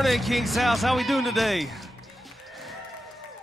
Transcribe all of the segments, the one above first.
morning, King's House. How we doing today?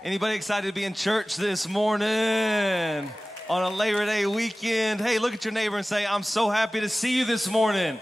Anybody excited to be in church this morning on a Labor Day weekend? Hey, look at your neighbor and say, I'm so happy to see you this morning.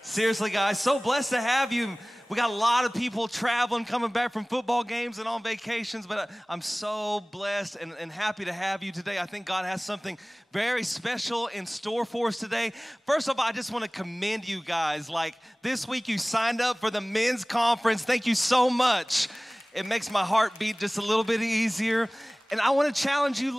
Seriously, guys, so blessed to have you. We got a lot of people traveling, coming back from football games and on vacations, but uh, I'm so blessed and, and happy to have you today. I think God has something very special in store for us today. First of all, I just want to commend you guys. Like this week, you signed up for the men's conference. Thank you so much. It makes my heart beat just a little bit easier. And I want to challenge you,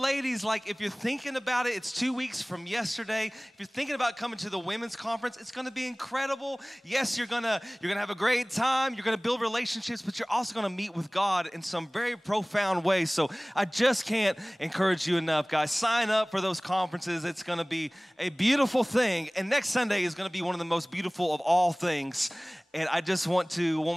ladies, like if you're thinking about it, it's two weeks from yesterday. If you're thinking about coming to the women's conference, it's going to be incredible. Yes, you're gonna you're gonna have a great time. You're gonna build relationships, but you're also gonna meet with God in some very profound ways. So I just can't encourage you enough, guys. Sign up for those conferences. It's gonna be a beautiful thing. And next Sunday is gonna be one of the most beautiful of all things. And I just want to one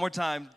more time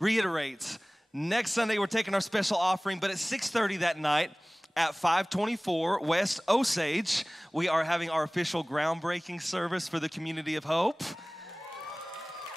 reiterate Next Sunday, we're taking our special offering, but at 6:30 that night, at 524 West Osage, we are having our official groundbreaking service for the community of hope.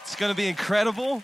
It's gonna be incredible.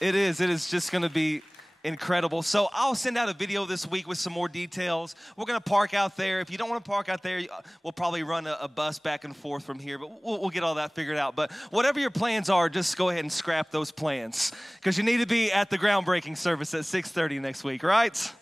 It is. It is just gonna be incredible. So I'll send out a video this week with some more details. We're going to park out there. If you don't want to park out there, we'll probably run a, a bus back and forth from here, but we'll, we'll, get all that figured out. But whatever your plans are, just go ahead and scrap those plans because you need to be at the groundbreaking service at 6:30 next week, right?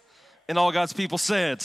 And all God's people said.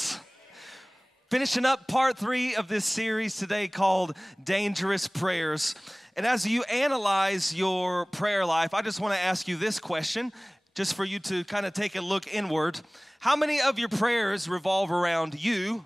Finishing up part three of this series today called Dangerous Prayers. And as you analyze your prayer life, I just want to ask you this question just for you to kind of take a look inward. How many of your prayers revolve around you,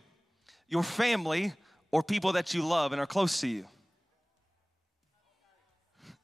your family, or people that you love and are close to you?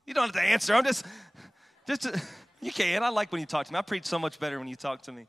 You don't have to answer. I'm just, just, you can. I like when you talk to me. I preach so much better when you talk to me.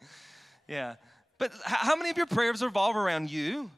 Yeah. But how many of your prayers revolve around you,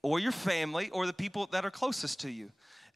or your family, or the people that are closest to you?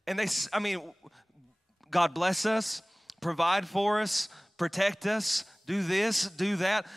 And they, I mean, God bless us, provide for us, protect us, do this, do that.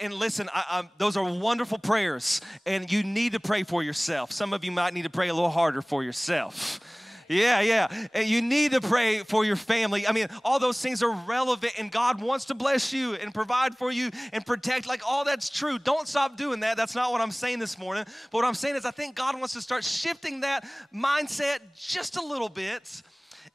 And listen, I, those are wonderful prayers, and you need to pray for yourself. Some of you might need to pray a little harder for yourself. Yeah, yeah. And you need to pray for your family. I mean, all those things are relevant, and God wants to bless you and provide for you and protect. Like, all that's true. Don't stop doing that. That's not what I'm saying this morning. But what I'm saying is, I think God wants to start shifting that mindset just a little bit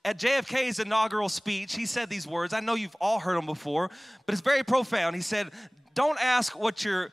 at JFK's inaugural speech, he said these words. I know you've all heard them before, but it's very profound. He said, Don't ask what your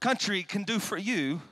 country can do for you,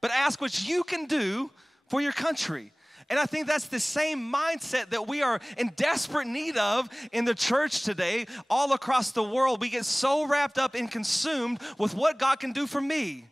but ask what you can do for your country. And I think that's the same mindset that we are in desperate need of in the church today, all across the world. We get so wrapped up and consumed with what God can do for me.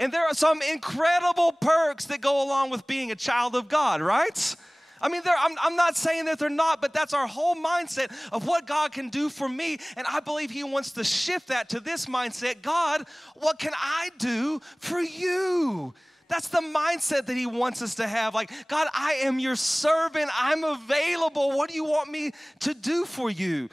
And there are some incredible perks that go along with being a child of God, right? I mean, I'm, I'm not saying that they're not, but that's our whole mindset of what God can do for me. And I believe He wants to shift that to this mindset God, what can I do for you? That's the mindset that he wants us to have. Like, God, I am your servant. I'm available. What do you want me to do for you?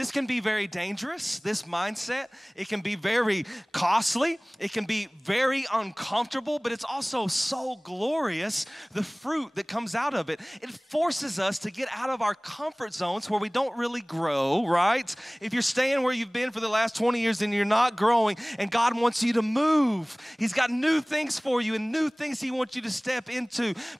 This can be very dangerous, this mindset. It can be very costly. It can be very uncomfortable, but it's also so glorious, the fruit that comes out of it. It forces us to get out of our comfort zones where we don't really grow, right? If you're staying where you've been for the last 20 years and you're not growing, and God wants you to move, He's got new things for you and new things He wants you to step into.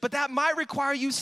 But that might require you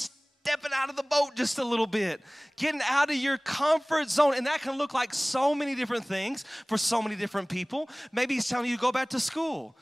stepping out of the boat just a little bit, getting out of your comfort zone. And that can look like so many different things for so many different people. Maybe He's telling you to go back to school.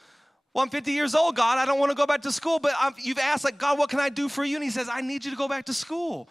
Well, I'm 50 years old, God. I don't want to go back to school, but I'm, you've asked, like, God, what can I do for you? And He says, I need you to go back to school.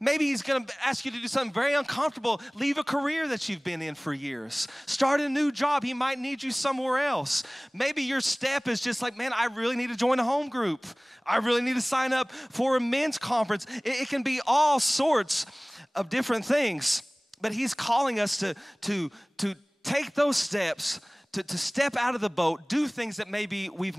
Maybe he's gonna ask you to do something very uncomfortable. Leave a career that you've been in for years. Start a new job. He might need you somewhere else. Maybe your step is just like, man, I really need to join a home group. I really need to sign up for a men's conference. It, it can be all sorts of different things. But he's calling us to, to, to take those steps to, to step out of the boat, do things that maybe we've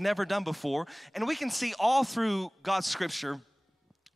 never done before. And we can see all through God's scripture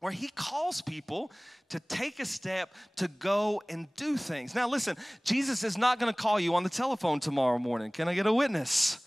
where He calls people to take a step to go and do things. Now, listen, Jesus is not going to call you on the telephone tomorrow morning. Can I get a witness?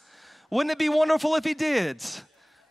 Wouldn't it be wonderful if He did?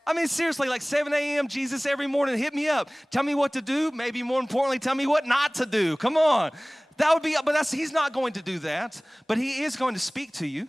I mean, seriously, like 7 a.m., Jesus every morning, hit me up. Tell me what to do. Maybe more importantly, tell me what not to do. Come on. That would be, but that's, he's not going to do that. But he is going to speak to you.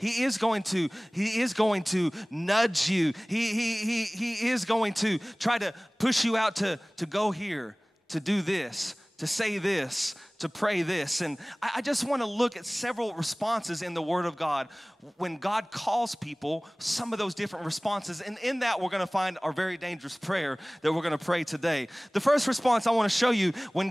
He is going to, he is going to nudge you. He, he, he, he is going to try to push you out to, to go here, to do this, to say this, to pray this. And I, I just want to look at several responses in the Word of God. When God calls people, some of those different responses. And in that, we're going to find our very dangerous prayer that we're going to pray today. The first response I want to show you when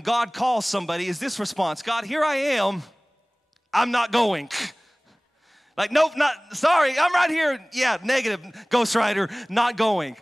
God calls somebody is this response God, here I am, I'm not going. Like, nope, not sorry, I'm right here. Yeah, negative, Ghost Rider, not going.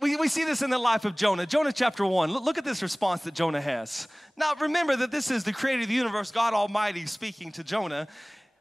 We, we see this in the life of Jonah. Jonah chapter 1. Look, look at this response that Jonah has. Now, remember that this is the creator of the universe, God Almighty, speaking to Jonah.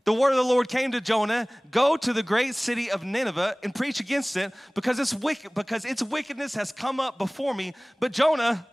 The word of the Lord came to Jonah, go to the great city of Nineveh and preach against it because its wicked, because its wickedness has come up before me. But Jonah,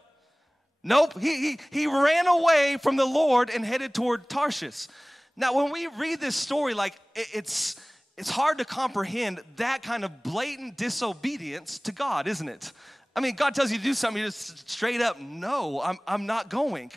nope, he, he, he ran away from the Lord and headed toward Tarshish. Now, when we read this story, like it's it's hard to comprehend that kind of blatant disobedience to God, isn't it? I mean, God tells you to do something, you just straight up, no, I'm, I'm not going.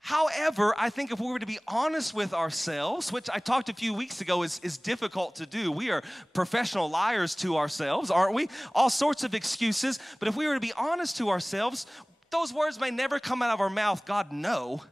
However, I think if we were to be honest with ourselves, which I talked a few weeks ago is, is difficult to do, we are professional liars to ourselves, aren't we? All sorts of excuses. But if we were to be honest to ourselves, those words may never come out of our mouth, God, no.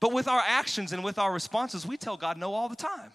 But with our actions and with our responses, we tell God no all the time.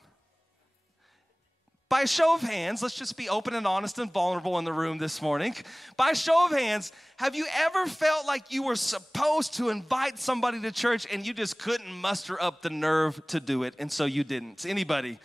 By a show of hands, let's just be open and honest and vulnerable in the room this morning. By a show of hands, have you ever felt like you were supposed to invite somebody to church and you just couldn't muster up the nerve to do it, and so you didn't? Anybody?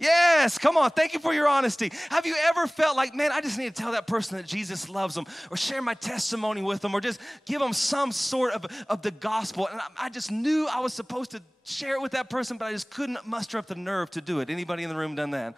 Yes, come on. Thank you for your honesty. Have you ever felt like, man, I just need to tell that person that Jesus loves them, or share my testimony with them, or just give them some sort of, of the gospel? And I, I just knew I was supposed to share it with that person, but I just couldn't muster up the nerve to do it. Anybody in the room done that?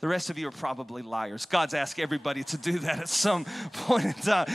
The rest of you are probably liars. God's asked everybody to do that at some point in time.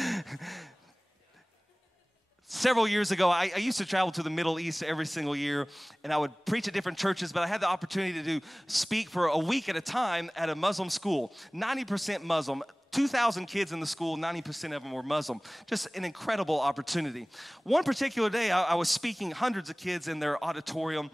Several years ago, I, I, used to travel to the Middle East every single year, and I would preach at different churches, but I had the opportunity to do, speak for a week at a time at a Muslim school. 90% Muslim, 2,000 kids in the school, 90% of them were Muslim. Just an incredible opportunity. One particular day, I, I was speaking hundreds of kids in their auditorium,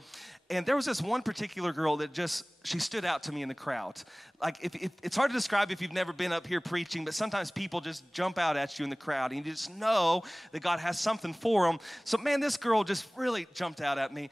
and there was this one particular girl that just she stood out to me in the crowd like if, if, it's hard to describe if you've never been up here preaching but sometimes people just jump out at you in the crowd and you just know that god has something for them so man this girl just really jumped out at me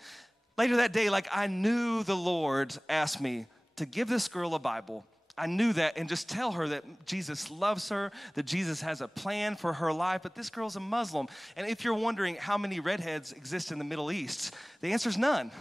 later that day like i knew the lord asked me to give this girl a bible I knew that and just tell her that Jesus loves her, that Jesus has a plan for her life, but this girl's a Muslim. And if you're wondering how many redheads exist in the Middle East, the answer is none.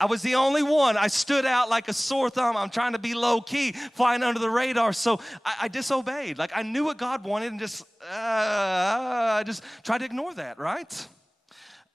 I was the only one. I stood out like a sore thumb. I'm trying to be low key, flying under the radar. So I, I disobeyed. Like I knew what God wanted and just, uh, I just tried to ignore that, right?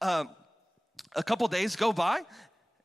Um, a couple days go by,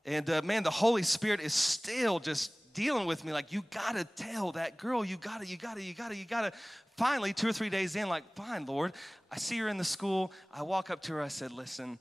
and uh, man, the Holy Spirit is still just dealing with me. Like, you gotta tell that girl, you gotta, you gotta, you gotta, you gotta. Finally, two or three days in, like, fine, Lord. I see her in the school. I walk up to her. I said, Listen,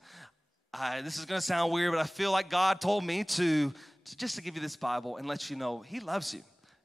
I, this is going to sound weird, but I feel like God told me to, to just to give you this Bible and let you know He loves you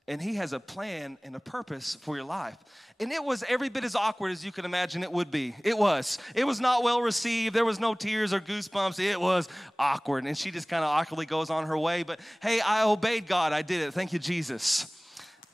and He has a plan and a purpose for your life. And it was every bit as awkward as you can imagine it would be. It was. It was not well received. There was no tears or goosebumps. It was awkward. And she just kind of awkwardly goes on her way. But hey, I obeyed God. I did it. Thank you, Jesus.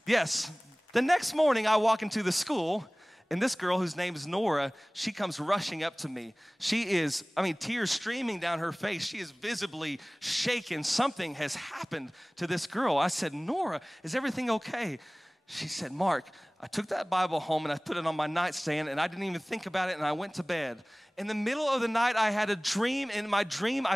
Yes. The next morning, I walk into the school and this girl, whose name is Nora, she comes rushing up to me. She is, I mean, tears streaming down her face. She is visibly shaken. Something has happened to this girl. I said, Nora, is everything okay? She said, Mark, I took that Bible home and I put it on my nightstand and I didn't even think about it and I went to bed. In the middle of the night, I had a dream. In my dream, I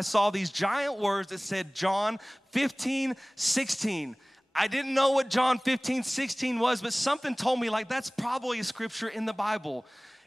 saw these giant words that said John 15, 16. I didn't know what John 15, 16 was, but something told me, like, that's probably a scripture in the Bible.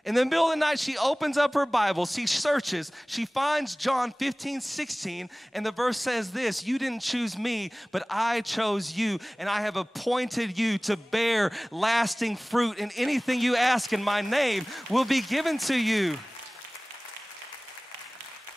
In the middle of the night, she opens up her Bible, she searches, she finds John 15, 16, and the verse says this You didn't choose me, but I chose you, and I have appointed you to bear lasting fruit, and anything you ask in my name will be given to you.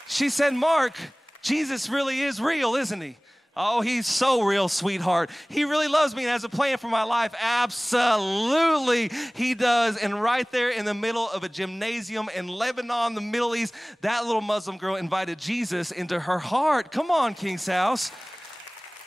She said, Mark, Jesus really is real, isn't he? Oh, he's so real, sweetheart. He really loves me and has a plan for my life. Absolutely, he does. And right there in the middle of a gymnasium in Lebanon, the Middle East, that little Muslim girl invited Jesus into her heart. Come on, King's House.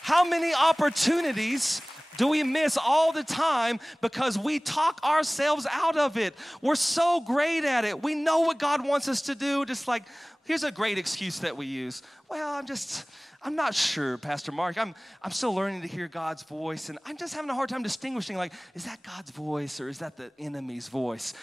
How many opportunities do we miss all the time because we talk ourselves out of it? We're so great at it. We know what God wants us to do, just like, here's a great excuse that we use. Well, I'm just, I'm not sure, Pastor Mark. I'm, I'm still learning to hear God's voice, and I'm just having a hard time distinguishing, like, is that God's voice or is that the enemy's voice?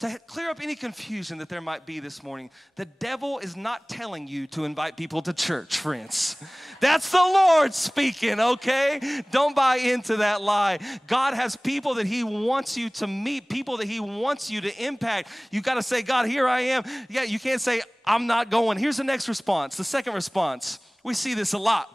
to clear up any confusion that there might be this morning, the devil is not telling you to invite people to church, friends. That's the Lord speaking, okay? Don't buy into that lie. God has people that He wants you to meet, people that He wants you to impact. You got to say, God, here I am. Yeah, you can't say, I'm not going. Here's the next response, the second response. We see this a lot.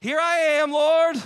Here I am, Lord.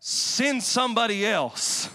Send somebody else.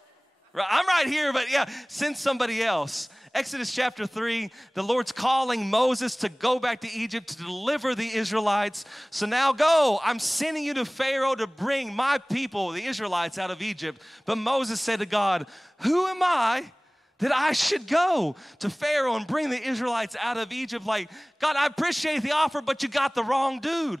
I'm right here, but yeah, send somebody else. Exodus chapter 3, the Lord's calling Moses to go back to Egypt to deliver the Israelites. So now go. I'm sending you to Pharaoh to bring my people, the Israelites, out of Egypt. But Moses said to God, Who am I that I should go to Pharaoh and bring the Israelites out of Egypt. Like, God, I appreciate the offer, but you got the wrong dude.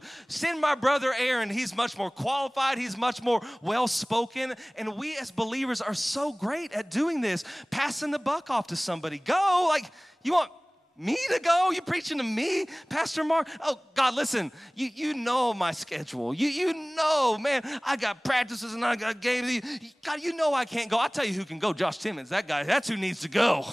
Send my brother Aaron. He's much more qualified, he's much more well spoken. And we as believers are so great at doing this, passing the buck off to somebody. Go, like, you want me to go? You preaching to me, Pastor Mark? Oh, God, listen, you, you know my schedule. You, you know, man, I got practices and I got games. God, you know I can't go. I'll tell you who can go. Josh Timmons, that guy, that's who needs to go.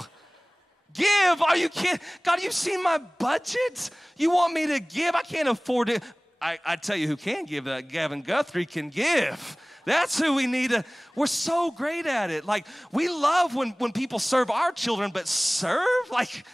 Give. Are you kidding? God, you've seen my budget? You want me to give? I can't afford it. I, I tell you who can give that. Gavin Guthrie can give. That's who we need to. We're so great at it. Like, we love when, when people serve our children, but serve? Like,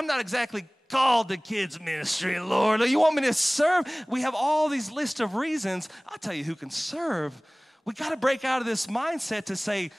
I'm not exactly called to kids ministry, Lord. You want me to serve? We have all these list of reasons. I'll tell you who can serve. We got to break out of this mindset to say,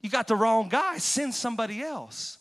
you got the wrong guy, send somebody else.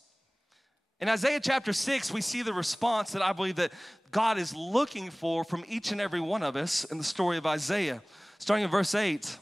In Isaiah chapter 6, we see the response that I believe that God is looking for from each and every one of us in the story of Isaiah. Starting in verse 8.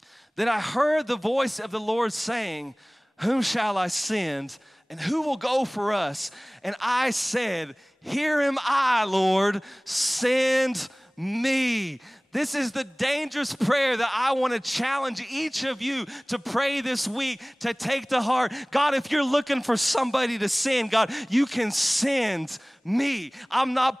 Then I heard the voice of the Lord saying, Whom shall I send? And who will go for us? And I said, Here am I, Lord, send me. This is the dangerous prayer that I want to challenge each of you to pray this week, to take to heart. God, if you're looking for somebody to send, God, you can send me. I'm not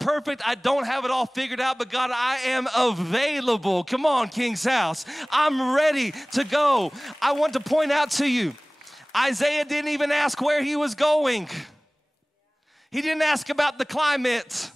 perfect. I don't have it all figured out, but God, I am available. Come on, King's House. I'm ready to go. I want to point out to you Isaiah didn't even ask where he was going. He didn't ask about the climate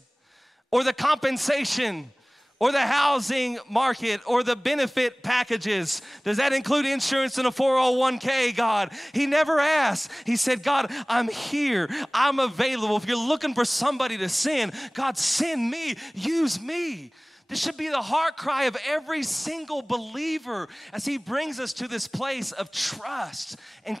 or the compensation or the housing market or the benefit packages. Does that include insurance and a 401k, God? He never asked. He said, God, I'm here. I'm available. If you're looking for somebody to send, God, send me. Use me. This should be the heart cry of every single believer as he brings us to this place of trust and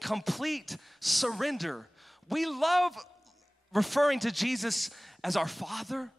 complete surrender. We love referring to Jesus as our Father.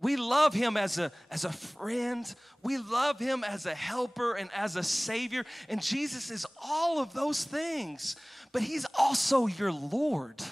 We love him as a, as a friend. We love him as a helper and as a savior. And Jesus is all of those things. But he's also your Lord.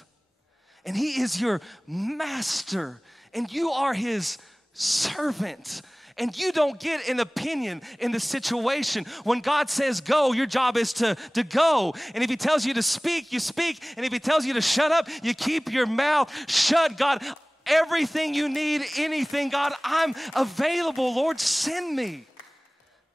And he is your master. And you are his servant and you don't get an opinion in the situation. When God says go, your job is to, to go. And if He tells you to speak, you speak. And if He tells you to shut up, you keep your mouth shut. God, everything you need, anything, God, I'm available. Lord, send me.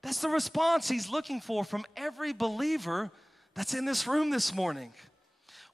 That's the response He's looking for from every believer that's in this room this morning.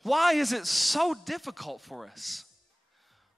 Why is it so difficult for us?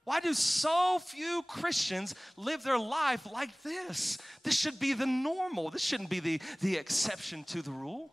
Why do so few Christians live their life like this? This should be the normal. This shouldn't be the, the exception to the rule.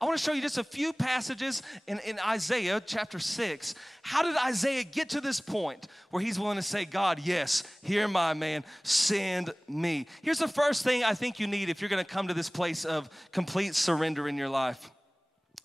I want to show you just a few passages in, in Isaiah chapter 6. How did Isaiah get to this point where he's willing to say, God, yes, here my man, send me? Here's the first thing I think you need if you're going to come to this place of complete surrender in your life.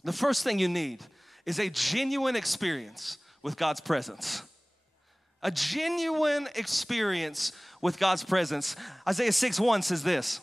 The first thing you need is a genuine experience with God's presence a genuine experience with God's presence. Isaiah 6 1 says this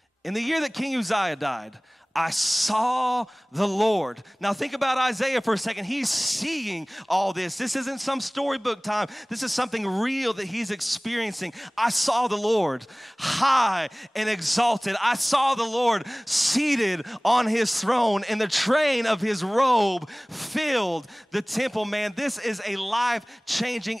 In the year that King Uzziah died, I saw the Lord. Now, think about Isaiah for a second. He's seeing all this. This isn't some storybook time. This is something real that he's experiencing. I saw the Lord high and exalted. I saw the Lord seated on his throne, and the train of his robe filled the temple. Man, this is a life changing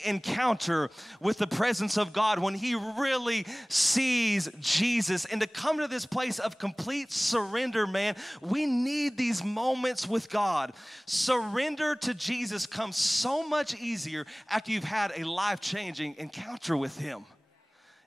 encounter with the presence of God when he really sees Jesus. And to come to this place of complete surrender, man man. We need these moments with God. Surrender to Jesus comes so much easier after you've had a life changing encounter with Him.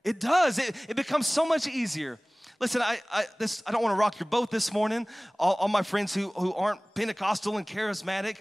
It does, it, it becomes so much easier. Listen, I, I, this, I don't want to rock your boat this morning. All, all, my friends who, who aren't Pentecostal and charismatic,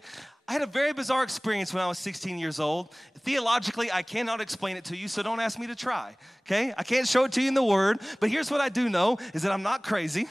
I had a very bizarre experience when I was 16 years old. Theologically, I cannot explain it to you, so don't ask me to try, okay? I can't show it to you in the Word, but here's what I do know is that I'm not crazy.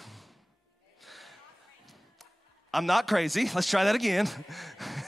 I'm not crazy. Let's try that again.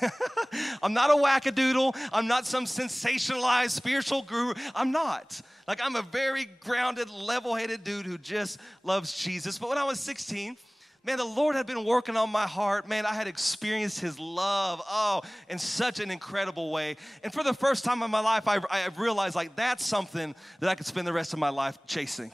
I'm not a wackadoodle. I'm not some sensationalized spiritual guru. I'm not. Like, I'm a very grounded, level headed dude who just loves Jesus. But when I was 16, man, the Lord had been working on my heart. Man, I had experienced His love, oh, in such an incredible way. And for the first time in my life, I, I realized like that's something that I could spend the rest of my life chasing.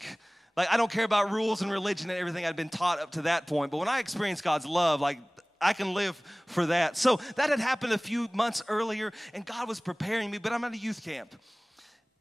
Like, I don't care about rules and religion and everything I'd been taught up to that point. But when I experienced God's love, like, I can live for that. So that had happened a few months earlier, and God was preparing me, but I'm at a youth camp.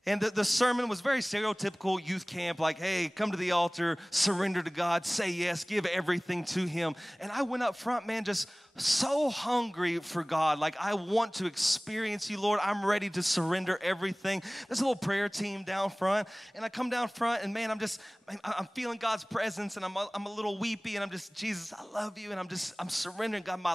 And the, the, sermon was very stereotypical youth camp, like, hey, come to the altar, surrender to God, say yes, give everything to Him. And I went up front, man, just so hungry for God. Like, I want to experience you, Lord. I'm ready to surrender everything. There's a little prayer team down front, and I come down front, and man, I'm just, I'm feeling God's presence, and I'm a, I'm a little weepy, and I'm just, Jesus, I love you, and I'm just, I'm surrendering. God, my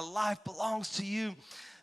life belongs to you.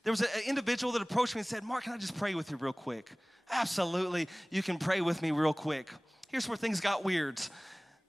There was an individual that approached me and said, Mark, can I just pray with you real quick? Absolutely, you can pray with me real quick. Here's where things got weird.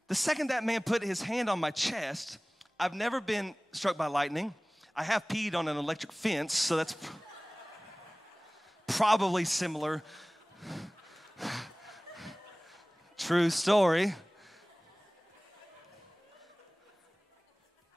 The second that man put his hand on my chest, I've never been struck by lightning. I have peed on an electric fence, so that's probably similar. True story.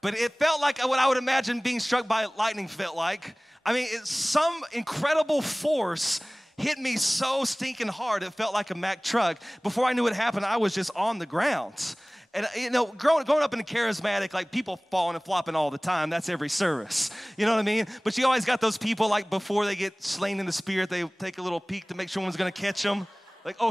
But it felt like what I would imagine being struck by lightning felt like. I mean, some incredible force hit me so stinking hard, it felt like a Mack truck. Before I knew it happened, I was just on the ground. And uh, you know, growing, growing up in a charismatic, like people falling and flopping all the time, that's every service. You know what I mean? But you always got those people like before they get slain in the spirit, they take a little peek to make sure one's gonna catch them. Like, oh,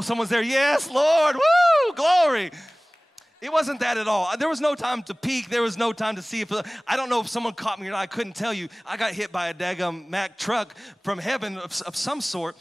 someone's there. Yes, Lord. Woo, glory. It wasn't that at all. Uh, there was no time to peek. There was no time to see if uh, I don't know if someone caught me or not. I couldn't tell you. I got hit by a daggum Mack truck from heaven of, of some sort.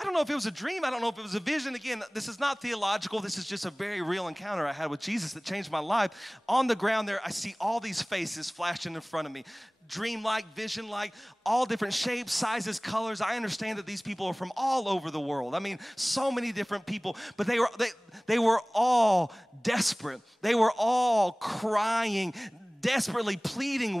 I don't know if it was a dream. I don't know if it was a vision. Again, this is not theological. This is just a very real encounter I had with Jesus that changed my life. On the ground there, I see all these faces flashing in front of me dream like, vision like, all different shapes, sizes, colors. I understand that these people are from all over the world. I mean, so many different people, but they were, they, they were all desperate. They were all crying desperately pleading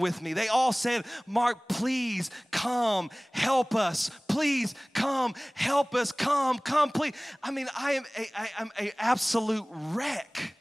with me. They all said, Mark, please come help us. Please come help us. Come, come, please. I mean, I am a, I am an absolute wreck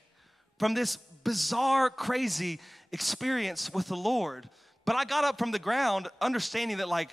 from this bizarre, crazy experience with the Lord. But I got up from the ground understanding that, like,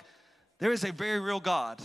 there is a very real God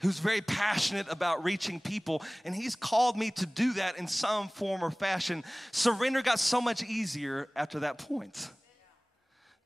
who's very passionate about reaching people, and he's called me to do that in some form or fashion. Surrender got so much easier after that point.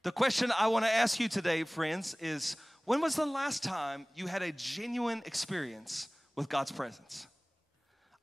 The question I want to ask you today, friends, is when was the last time you had a genuine experience with God's presence?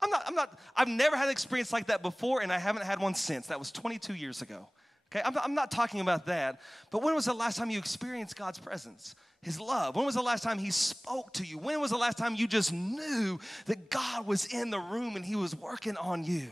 I'm not, I'm not, I've never had an experience like that before, and I haven't had one since. That was 22 years ago. Okay, I'm not, I'm not talking about that, but when was the last time you experienced God's presence? His love. When was the last time He spoke to you? When was the last time you just knew that God was in the room and He was working on you?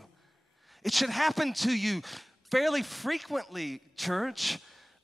It should happen to you fairly frequently, church.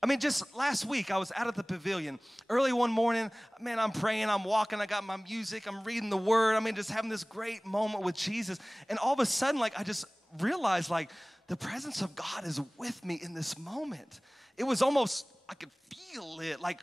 I mean, just last week, I was out at the pavilion. Early one morning, man, I'm praying, I'm walking, I got my music, I'm reading the word. I mean, just having this great moment with Jesus. And all of a sudden, like, I just realized, like, the presence of God is with me in this moment. It was almost, I could feel it, like,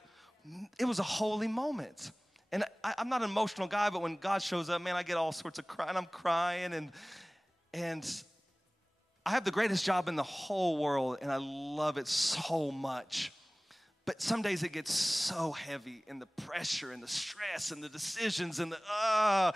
it was a holy moment. And I, am not an emotional guy, but when God shows up, man, I get all sorts of crying. I'm crying, and and I have the greatest job in the whole world, and I love it so much. But some days it gets so heavy, and the pressure, and the stress, and the decisions, and the uh,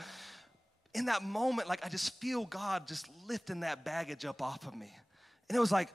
in that moment, like I just feel God just lifting that baggage up off of me, and it was like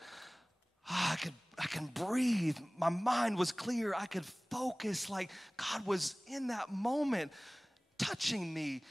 oh, I could I can breathe. My mind was clear. I could focus like God was in that moment touching me,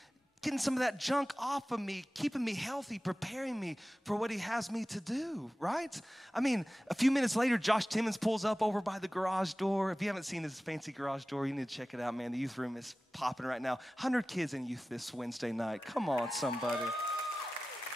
some of that junk off of me, keeping me healthy, preparing me for what He has me to do, right? I mean, a few minutes later, Josh Timmons pulls up over by the garage door. If you haven't seen his fancy garage door, you need to check it out, man. The youth room is popping right now. 100 kids in youth this Wednesday night. Come on, somebody.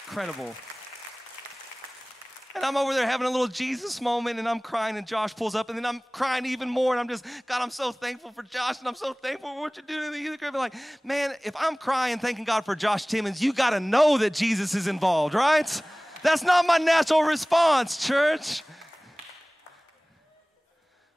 Incredible. And I'm over there having a little Jesus moment and I'm crying and Josh pulls up and then I'm crying even more and I'm just, God, I'm so thankful for Josh and I'm so thankful for what you're doing in the youth group. like, man, if I'm crying thanking God for Josh Timmons, you got to know that Jesus is involved, right? That's not my natural response, church.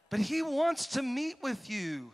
But he wants to meet with you.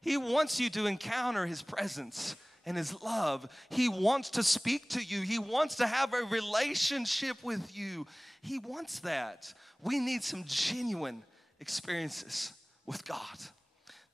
He wants you to encounter his presence and his love. He wants to speak to you. He wants to have a relationship with you. He wants that. We need some genuine experiences with God.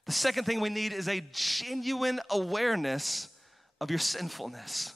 The second thing we need is a genuine awareness of your sinfulness.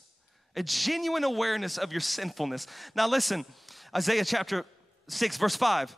A genuine awareness of your sinfulness. Now, listen, Isaiah chapter 6, verse 5.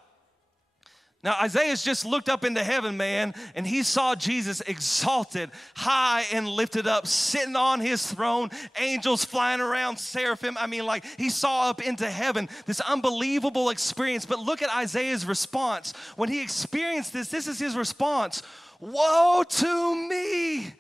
Now, Isaiah's just looked up into heaven, man, and he saw Jesus exalted, high and lifted up, sitting on his throne, angels flying around, seraphim. I mean, like he saw up into heaven this unbelievable experience. But look at Isaiah's response. When he experienced this, this is his response Woe to me!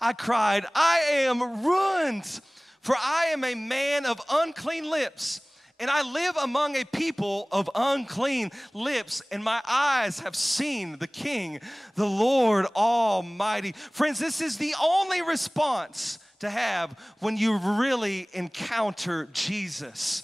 I cried, I am ruined, for I am a man of unclean lips and I live among a people of unclean lips, and my eyes have seen the King, the Lord Almighty. Friends, this is the only response to have when you really encounter Jesus.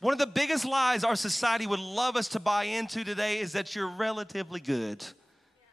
One of the biggest lies our society would love us to buy into today is that you're relatively good.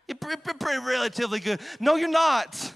You're pretty relatively good. No, you're not.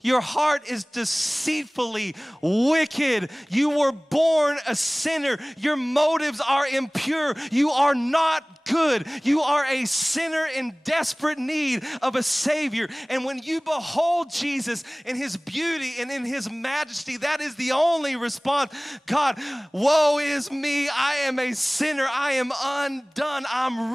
Your heart is deceitfully wicked. You were born a sinner. Your motives are impure. You are not good. You are a sinner in desperate need of a Savior. And when you behold Jesus in His beauty and in His majesty, that is the only response God, woe is me. I am a sinner. I am undone. I'm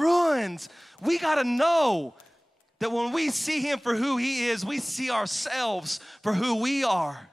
ruined. We got to know that when we see him for who he is, we see ourselves for who we are.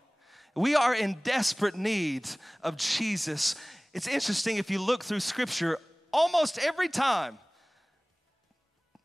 We are in desperate need of Jesus. It's interesting if you look through scripture, almost every time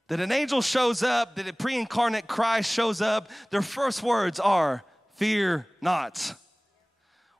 that an angel shows up, that a pre incarnate Christ shows up, their first words are, Fear not.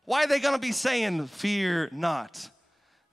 Why are they gonna be saying, Fear not?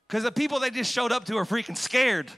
Because the people they just showed up to are freaking scared.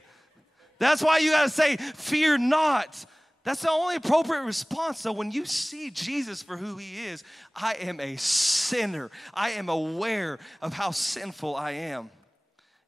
That's why you gotta say, Fear not. That's the only appropriate response. So when you see Jesus for who he is, I am a sinner. I am aware of how sinful I am.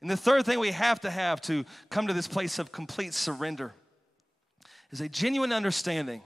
And the third thing we have to have to come to this place of complete surrender is a genuine understanding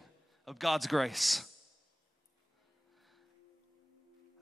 of God's grace.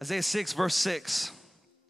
Isaiah 6, verse 6,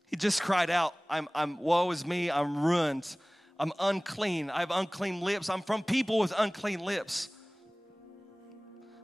he just cried out, I'm, I'm woe is me, I'm ruined, I'm unclean, I have unclean lips, I'm from people with unclean lips.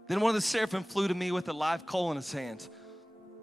Then one of the seraphim flew to me with a live coal in his hand,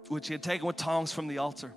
which he had taken with tongs from the altar.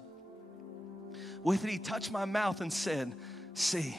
With it, he touched my mouth and said, See,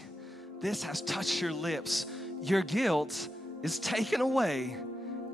this has touched your lips. Your guilt is taken away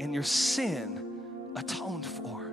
and your sin atoned for.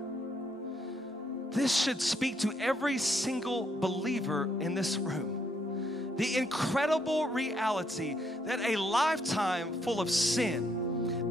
This should speak to every single believer in this room. The incredible reality that a lifetime full of sin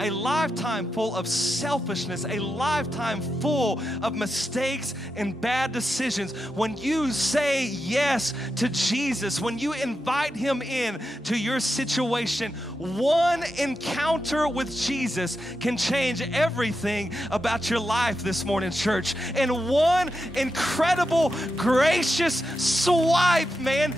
a lifetime full of selfishness, a lifetime full of mistakes and bad decisions. When you say yes to Jesus, when you invite Him in to your situation, one encounter with Jesus can change everything about your life this morning, church. And one incredible, gracious swipe, man,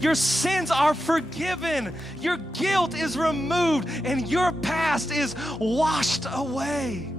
your sins are forgiven, your guilt is removed, and your past is washed away.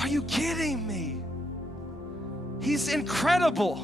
Are you kidding me? He's incredible.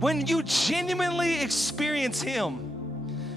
When you genuinely experience Him,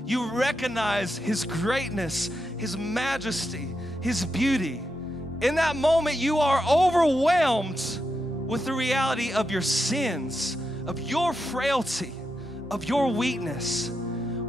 you recognize His greatness, His majesty, His beauty. In that moment, you are overwhelmed with the reality of your sins, of your frailty, of your weakness.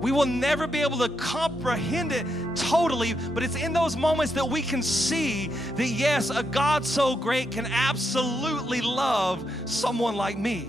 We will never be able to comprehend it totally, but it's in those moments that we can see that, yes, a God so great can absolutely love someone like me,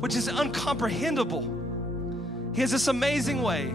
which is uncomprehendable. He has this amazing way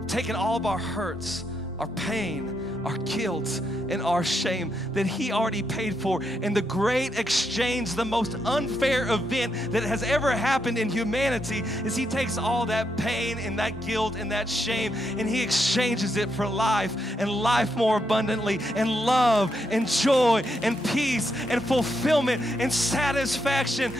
of taking all of our hurts, our pain, our guilt and our shame that He already paid for. And the great exchange, the most unfair event that has ever happened in humanity, is He takes all that pain and that guilt and that shame and He exchanges it for life and life more abundantly and love and joy and peace and fulfillment and satisfaction.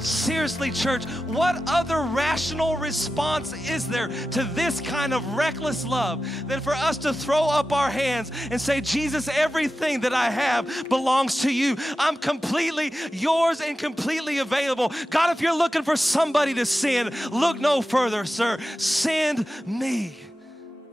Seriously, church, what other rational response is there to this kind of reckless love than for us to throw up our hands and say, Jesus, everything that I have belongs to you. I'm completely yours and completely available. God, if you're looking for somebody to send, look no further, sir. Send me.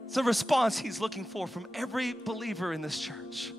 It's a response he's looking for from every believer in this church.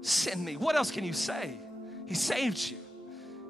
Send me. What else can you say? He saved you.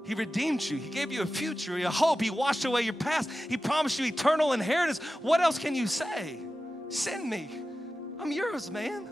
He redeemed you. He gave you a future, a hope. He washed away your past. He promised you eternal inheritance. What else can you say? Send me. I'm yours, man.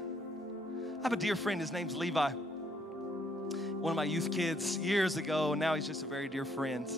I have a dear friend. His name's Levi. One of my youth kids years ago. Now he's just a very dear friend.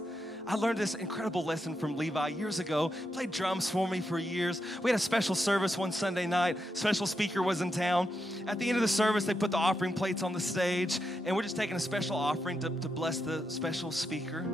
I learned this incredible lesson from Levi years ago. Played drums for me for years. We had a special service one Sunday night. Special speaker was in town. At the end of the service, they put the offering plates on the stage, and we're just taking a special offering to, to bless the special speaker.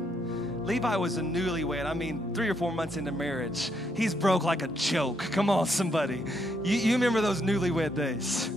Levi was a newlywed. I mean, three or four months into marriage. He's broke like a joke. Come on, somebody. You, you remember those newlywed days?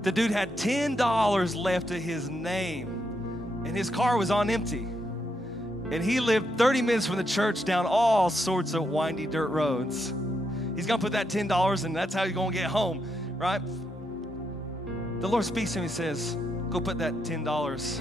The dude had $10 left to his name, and his car was on empty. And he lived 30 minutes from the church down all sorts of windy dirt roads. He's gonna put that $10 and that's how he's gonna get home, right? The Lord speaks to him, he says, Go put that $10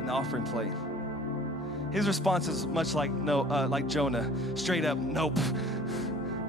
in the offering plate. His response is much like no, uh, like Jonah, straight up, nope.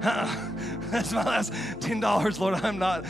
That's my last $10, Lord. I'm not.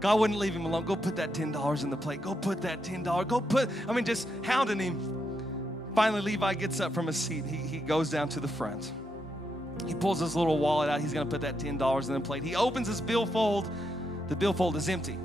God wouldn't leave him alone. Go put that $10 in the plate. Go put that $10. Go put, I mean, just hounding him. Finally, Levi gets up from his seat. He, he goes down to the front. He pulls his little wallet out. He's going to put that $10 in the plate. He opens his billfold. The billfold is empty.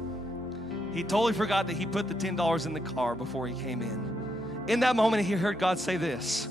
He totally forgot that he put the $10 in the car before he came in. In that moment, he heard God say this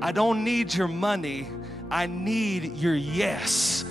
I don't need your money, I need your yes.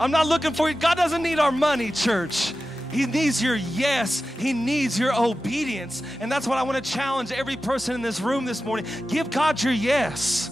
I'm not looking for you. God doesn't need our money, church. He needs your yes. He needs your obedience. And that's what I want to challenge every person in this room this morning. Give God your yes.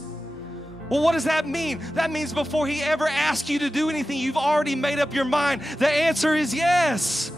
Well, what does that mean? That means before He ever asks you to do anything, you've already made up your mind. The answer is yes.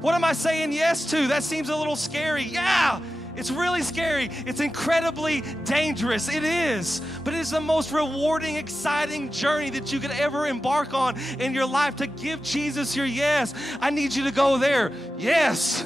What am I saying yes to? That seems a little scary. Yeah, it's really scary. It's incredibly dangerous. It is. But it is the most rewarding, exciting journey that you could ever embark on in your life to give Jesus your yes. I need you to go there. Yes.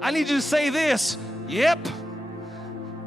I need you to say this. Yep.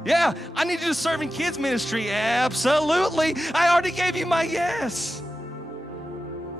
Yeah, I need you to serve in kids' ministry. Absolutely. I already gave you my yes.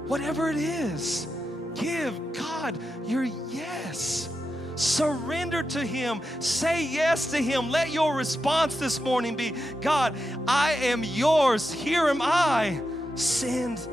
Whatever it is, give God your yes. Surrender to Him. Say yes to Him. Let your response this morning be God, I am yours. Here am I. Send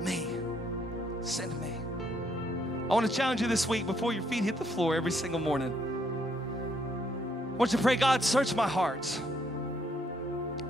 me. Send me. I want to challenge you this week before your feet hit the floor every single morning. I want you to pray, God, search my heart.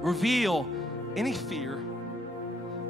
Reveal any fear.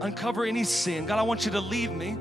Uncover any sin. God, I want you to lead me.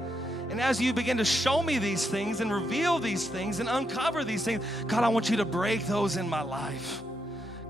And as you begin to show me these things and reveal these things and uncover these things, God, I want you to break those in my life.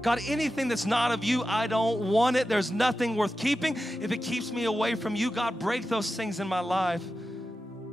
God, anything that's not of you, I don't want it. There's nothing worth keeping. If it keeps me away from you, God, break those things in my life.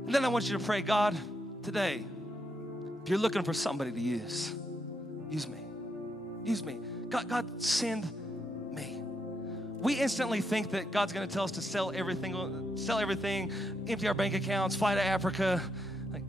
And then I want you to pray, God, today, if you're looking for somebody to use, use me. Use me. God, God send we instantly think that God's going to tell us to sell everything, sell everything, empty our bank accounts, fly to Africa. Like,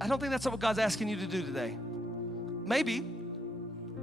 I don't think that's what God's asking you to do today. Maybe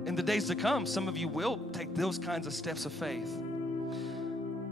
in the days to come, some of you will take those kinds of steps of faith.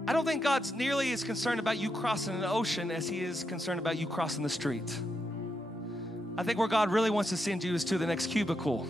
I don't think God's nearly as concerned about you crossing an ocean as He is concerned about you crossing the street. I think where God really wants to send you is to the next cubicle.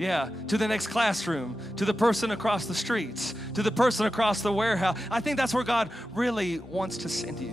Yeah, to the next classroom, to the person across the streets, to the person across the warehouse. I think that's where God really wants to send you.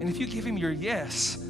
And if you give Him your yes,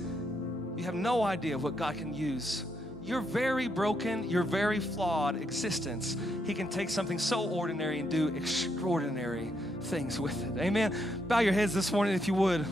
you have no idea what God can use. Your very broken, your very flawed existence, He can take something so ordinary and do extraordinary things with it. Amen. Bow your heads this morning if you would.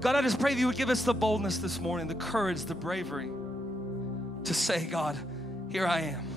God, I just pray that you would give us the boldness this morning, the courage, the bravery to say, God, here I am.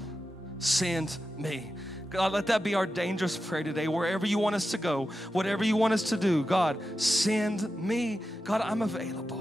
Send me. God, let that be our dangerous prayer today. Wherever you want us to go, whatever you want us to do, God, send me. God, I'm available.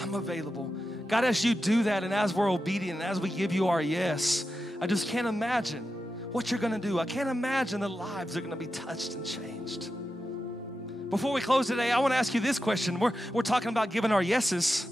I'm available. God, as you do that and as we're obedient and as we give you our yes, I just can't imagine what you're going to do. I can't imagine the lives are going to be touched and changed. Before we close today, I want to ask you this question. We're, we're talking about giving our yeses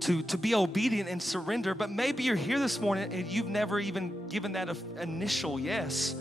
to, to be obedient and surrender, but maybe you're here this morning and you've never even given that initial yes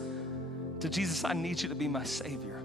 to Jesus. I need you to be my Savior.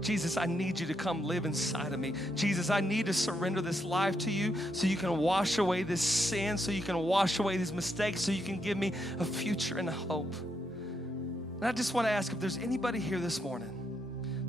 Jesus, I need you to come live inside of me. Jesus, I need to surrender this life to you so you can wash away this sin, so you can wash away these mistakes, so you can give me a future and a hope. And I just want to ask if there's anybody here this morning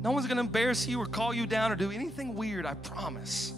no one's gonna embarrass you or call you down or do anything weird, I promise.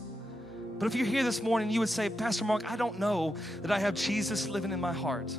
But if you're here this morning, you would say, Pastor Mark, I don't know that I have Jesus living in my heart.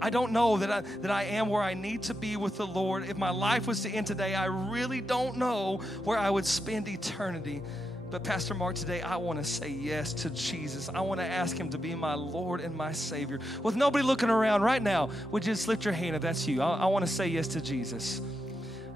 I don't know that I, that I am where I need to be with the Lord. If my life was to end today, I really don't know where I would spend eternity. But, Pastor Mark, today I want to say yes to Jesus. I want to ask Him to be my Lord and my Savior. With nobody looking around right now, would you just lift your hand if that's you? I, I want to say yes to Jesus.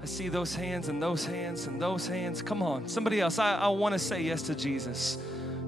I see those hands and those hands and those hands. Come on, somebody else. I, I want to say yes to Jesus.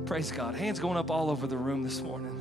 Praise God. Hands going up all over the room this morning.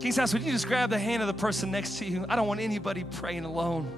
King's House, would you just grab the hand of the person next to you? I don't want anybody praying alone.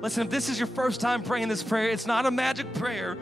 Listen, if this is your first time praying this prayer, it's not a magic prayer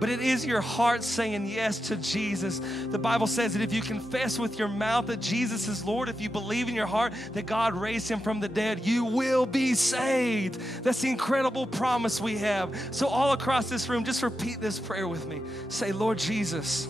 but it is your heart saying yes to Jesus. The Bible says that if you confess with your mouth that Jesus is Lord, if you believe in your heart that God raised him from the dead, you will be saved. That's the incredible promise we have. So, all across this room, just repeat this prayer with me. Say, Lord Jesus,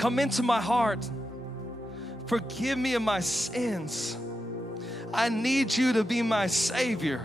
come into my heart, forgive me of my sins. I need you to be my Savior.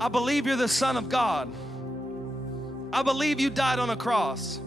I believe you're the Son of God. I believe you died on a cross.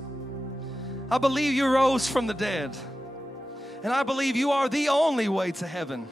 I believe you rose from the dead. And I believe you are the only way to heaven.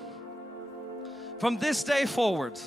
From this day forward,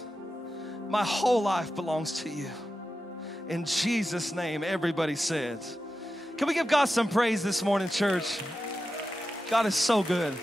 my whole life belongs to you. In Jesus' name, everybody said. Can we give God some praise this morning, church? God is so good.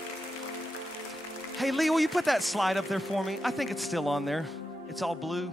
Hey, Lee, will you put that slide up there for me? I think it's still on there. It's all blue.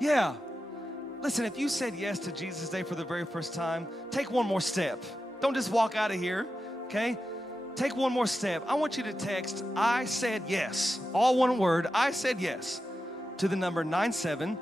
Yeah. Listen, if you said yes to Jesus today for the very first time, take one more step. Don't just walk out of here, okay? Take one more step. I want you to text, I said yes, all one word, I said yes, to the number 97000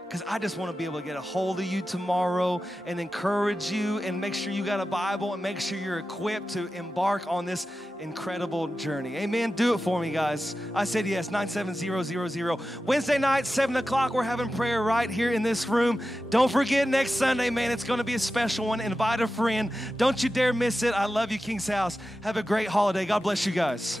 because I just want to be able to get a hold of you tomorrow and encourage you and make sure you got a Bible and make sure you're equipped to embark on this incredible journey. Amen. Do it for me, guys. I said yes, 97000. Wednesday night, 7 o'clock, we're having prayer right here in this room. Don't forget next Sunday, man, it's going to be a special one. Invite a friend. Don't you dare miss it. I love you, King's House. Have a great holiday. God bless you guys.